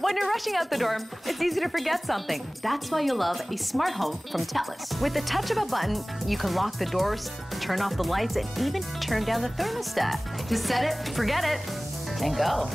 When you're rushing out the door, it's easy to forget something. That's why you love a smart home from TELUS. With the touch of a button, you can lock the doors, turn off the lights, and even turn down the thermostat. Just set it, forget it, and go.